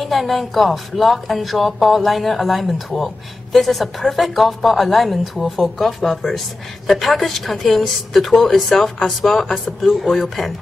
A99 Golf Lock and Draw Ball Liner Alignment Tool. This is a perfect golf ball alignment tool for golf lovers. The package contains the tool itself as well as the blue oil pen.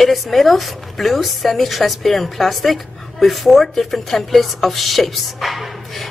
It is made of blue semi-transparent plastic with four different templates of shapes.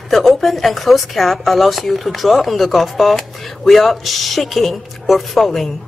The open and closed cap allows you to draw on the golf ball without shaking or falling.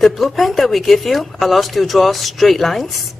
The blue pen that we give you allows you to draw straight lines,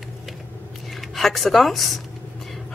hexagons,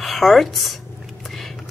hearts,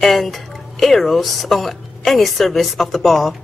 and arrows on any surface of the ball.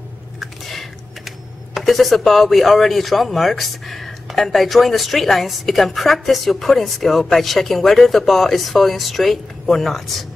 This is a ball we already drawn marks, and by drawing the straight lines, you can practice your putting skill by checking whether the ball is falling straight or not.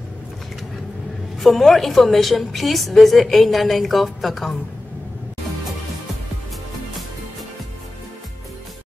For more information, please visit a99golf.com.